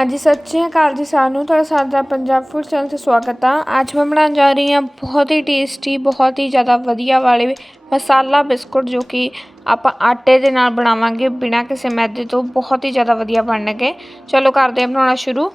ਹਾਂਜੀ, ਸਤਿ ਸ਼੍ਰੀ ਅਕਾਲ ਜੀ ਸਾਨੂੰ। ਤੁਹਾਡਾ ਸਾਡਾ ਪੰਜਾਬ ਫੂਡ ਚੈਨਲ ਤੇ ਸਵਾਗਤ ਆ। ਅੱਜ ਮੈਂ ਬਣਾਉਣ ਜਾ ਰਹੀ ਹਾਂ ਬਹੁਤ ਹੀ ਟੇਸਟੀ ਬਹੁਤ ਹੀ ਜ਼ਿਆਦਾ ਵਧੀਆ ਵਾਲੇ ਮਸਾਲਾ ਬਿਸਕੁਟ, ਜੋ ਕਿ ਆਪਾਂ ਆਟੇ ਦੇ ਨਾਲ ਬਣਾਵਾਂਗੇ ਬਿਨਾਂ ਕਿਸੇ ਮੈਦੇ ਤੋਂ। ਬਹੁਤ ਹੀ ਜ਼ਿਆਦਾ ਵਧੀਆ ਬਣਨਗੇ। ਚਲੋ, ਕਰਦੇ ਹਾਂ ਬਣਾਉਣਾ ਸ਼ੁਰੂ।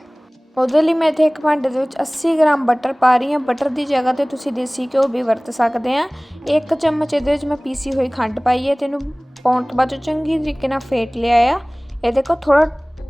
ਉਹਦੇ ਲਈ ਮੈਂ ਇੱਥੇ ਇੱਕ ਭਾਂਡੇ ਦੇ ਵਿੱਚ 80 ਗ੍ਰਾਮ ਬਟਰ ਪਾ ਰਹੀ ਹਾਂ। ਬਟਰ ਦੀ ਜਗ੍ਹਾ ਤੇ ਤੁਸੀਂ ਦੇਸੀ ਘਿਓ ਵੀ ਵਰਤ ਸਕਦੇ ਆ। ਇੱਕ ਚਮਚ ਇਹਦੇ ਵਿੱਚ ਮੈਂ ਪੀਸੀ ਹੋਈ ਖੰਡ ਪਾਈ ਹੈ ਤੇ ਇਹਨੂੰ ਪਾਉਣ ਤੋਂ ਬਾਅਦ ਚੰਗੀ ਤਰੀਕੇ ਨਾਲ ਫੇਟ ਲਿਆ ਆ। ਇਹ ਦੇਖੋ ਥੋੜਾ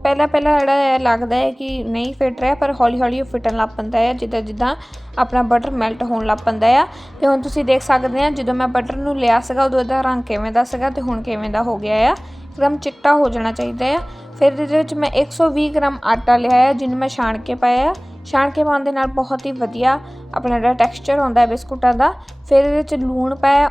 ਪਹਿਲਾਂ ਪਹਿਲਾਂ ਜਿਹੜਾ ਹੈ, ਲੱਗਦਾ ਹੈ ਕਿ ਨਹੀਂ ਫਿੱਟ ਰਿਹਾ, ਪਰ ਹੌਲੀ ਹੌਲੀ ਉਹ ਫਿਟਣ ਲੱਗ ਪੈਂਦਾ ਹੈ, ਜਿੱਦਾਂ ਜਿੱਦਾਂ ਆਪਣਾ ਬਟਰ ਮੈਲਟ ਹੋਣ ਲੱਗ ਪੈਂਦਾ ਆ ਤੇ ਹੁਣ ਤੁਸੀਂ ਦੇਖ ਸਕਦੇ ਆ ਜਦੋਂ ਮੈਂ ਬਟਰ ਨੂੰ ਲਿਆ ਸੀਗਾ, ਉਦੋਂ ਇਹਦਾ ਰੰਗ ਕਿਵੇਂ ਦਾ ਸੀਗਾ ਤੇ ਹੁਣ ਕਿਵੇਂ ਦਾ ਹੋ ਗਿਆ ਆ। ਇੱਕਦਮ ਚਿੱਟਾ ਹੋ ਜਾਣਾ ਚਾਹੀਦਾ ਆ। ਫਿਰ ਇਹਦੇ ਵਿੱਚ ਮੈਂ 120 ਗ੍ਰਾਮ ਆਟਾ ਲਿਆ ਹੈ ਜਿਹਨੂੰ ਮੈਂ ਛਾਣ ਕੇ ਪਾਇਆ ਛਾਣ ਕੇ ਪਾਉਣ ਦੇ ਨਾਲ ਬਹੁਤ ਹੀ ਵਧੀਆ ਆਪਣਾ ਜਿਹੜਾ ਟੈਕਸਚਰ ਆਉਂਦਾ ਹੈ ਬਿਸਕੁਟਾਂ ਦਾ। ਫਿਰ ਇਹਦੇ ਵਿੱਚ ਲੂਣ ਪਾਇਆ,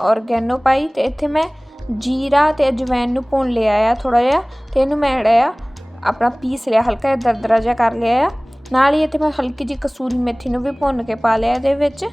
ਔਰਗੈਨੋ ਪਾਈ, ਤੇ ਇੱਥੇ ਮੈਂ ਜੀਰਾ ਤੇ ਅਜਵਾਇਨ ਨੂੰ ਭੁੰਨ ਲਿਆ ਆ ਥੋੜਾ ਜਿਹਾ। ਤੇ ਇਹਨੂੰ ਮੈਂ ਜਿਹੜਾ ਆ ਆਪਣਾ ਪੀਸ ਲਿਆ, ਹਲਕਾ ਜਿਹਾ ਦਰਦਰਾ ਜਿਹਾ ਕਰ ਲਿਆ ਆ। ਨਾਲ ਹੀ ਇੱਥੇ ਮੈਂ ਹਲਕੀ ਜਿਹੀ ਕਸੂਰੀ ਮੇਥੀ ਨੂੰ ਵੀ ਭੁੰਨ ਕੇ ਪਾ ਲਿਆ ਇਹਦੇ ਵਿੱਚ।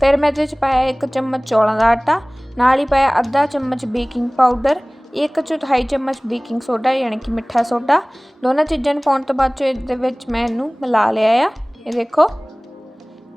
ਫਿਰ ਮੈਂ ਇਹਦੇ ਵਿੱਚ ਪਾਇਆ ਇੱਕ ਚਮਚ ਚੌਲਾਂ ਦਾ ਆਟਾ, ਨਾਲ ਹੀ ਪਾਇਆ ਅੱਧਾ ਚਮਚ ਬੇਕਿੰਗ ਪਾਊਡਰ, ਇੱਕ ਚੌਥਾਈ ਚਮਚ ਬੇਕਿੰਗ ਸੋਡਾ ਯਾਨੀ ਕਿ ਮਿੱਠਾ ਸੋਡਾ। ਦੋਨਾਂ ਚੀਜ਼ਾਂ ਨੂੰ ਪਾਉਣ ਤੋਂ ਬਾਅਦ ਚ ਇਹਦੇ ਵਿੱਚ ਮੈਂ ਇਹਨੂੰ ਮਿਲਾ ਲਿਆ ਆ। ਇਹ ਦੇਖੋ,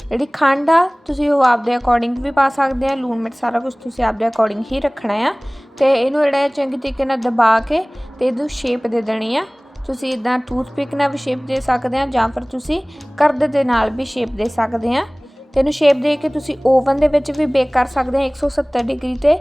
ਜਿਹੜੀ ਖੰਡ ਆ, ਤੁਸੀਂ ਉਹ ਆਪਦੇ ਅਕੋਰਡਿੰਗ ਵੀ ਪਾ ਸਕਦੇ ਆ, ਲੂਣ ਮਿਰਚ ਸਾਰਾ ਕੁਝ ਤੁਸੀਂ ਆਪਦੇ ਅਕੋਰਡਿੰਗ ਹੀ ਰੱਖਣਾ ਆ। ਤੇ ਇਹਨੂੰ ਜਿਹੜਾ ਚੰਗੀ ਤਰੀਕੇ ਨਾਲ ਦਬਾ ਕੇ ਤੇ ਇਹਨੂੰ ਸ਼ੇਪ ਦੇ ਦੇਣੀ ਆ। ਤੁਸੀਂ ਇਦਾਂ ਟੂਥਪਿਕ ਨਾਲ ਵੀ ਸ਼ੇਪ ਦੇ ਸਕਦੇ ਆ ਜਾਂ ਫਿਰ ਤੁਸੀਂ ਕਰਦ ਦੇ ਨਾਲ ਵੀ ਸ਼ੇਪ ਦੇ ਸਕਦੇ ਆ। ਤੇ ਇਹਨੂੰ ਸ਼ੇਪ ਦੇ ਕੇ ਤੁਸੀਂ ਓਵਨ ਦੇ ਵਿੱਚ ਵੀ ਬੇਕ ਕਰ ਸਕਦੇ ਆ 170 ਡਿਗਰੀ ਤੇ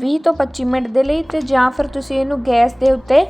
20 ਤੋਂ 25 ਮਿੰਟ ਦੇ ਲਈ ਤੇ ਜਾਂ ਫਿਰ ਤੁਸੀਂ ਇਹਨੂੰ ਗੈਸ ਦੇ ਉੱਤੇ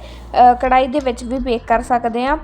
ਕੜਾਈ ਦੇ ਵਿੱਚ ਵੀ ਬੇਕ ਕਰ ਸਕਦੇ ਆ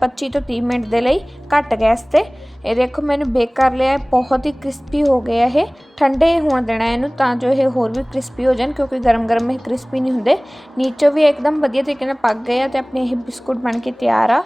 25 ਤੋਂ 30 ਮਿੰਟ ਦੇ ਲਈ ਘੱਟ ਗੈਸ ਤੇ। ਇਹ ਦੇਖੋ ਮੈਨੂੰ ਬੇਕ ਕਰ ਲਿਆ ਬਹੁਤ ਹੀ ਕ੍ਰਿਸਪੀ ਹੋ ਗਿਆ ਇਹ। ਠੰਡੇ ਹੋਣ ਦੇਣਾ ਇਹਨੂੰ ਤਾਂ ਜੋ ਇਹ ਹੋਰ ਵੀ ਕ੍ਰਿਸਪੀ ਹੋ ਜਾਣ ਕਿਉਂਕਿ ਗਰਮ-ਗਰਮ ਇਹ ਕ੍ਰਿਸਪੀ ਨਹੀਂ ਹੁੰਦੇ। ਨੀਚੋਂ ਵੀ ਇੱਕਦਮ ਵਧੀਆ ਤਰੀਕੇ ਨਾਲ ਪੱਕ ਗਏ ਆ ਤੇ ਆਪਣੇ ਇਹ ਬਿਸਕੁਟ ਬਣ ਕੇ ਤਿਆਰ ਆ।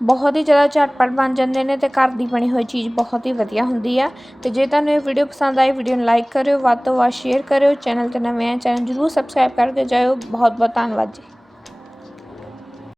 ਬਹੁਤ ਹੀ ਜ਼ਿਆਦਾ ਝਟਪਟ ਬਣ ਜਾਂਦੇ ਨੇ ਅਤੇ ਘਰ ਦੀ ਬਣੀ ਹੋਈ ਚੀਜ਼ ਬਹੁਤ ਹੀ ਵਧੀਆ ਹੁੰਦੀ ਆ। ਅਤੇ ਜੇ ਤੁਹਾਨੂੰ ਇਹ ਵੀਡੀਓ ਪਸੰਦ ਆਈ ਵੀਡੀਓ ਨੂੰ ਲਾਈਕ ਕਰਿਓ, ਵੱਧ ਤੋਂ ਵੱਧ ਸ਼ੇਅਰ ਕਰਿਓ ਚੈਨਲ ਤੇ ਨਵੇਂ ਆ ਚੈਨਲ ਜਰੂਰ ਸਬਸਕ੍ਰਾਈਬ ਕਰਕੇ ਜਾਇਓ। ਬਹੁਤ ਬਹੁਤ ਧੰਨਵਾਦ ਜੀ।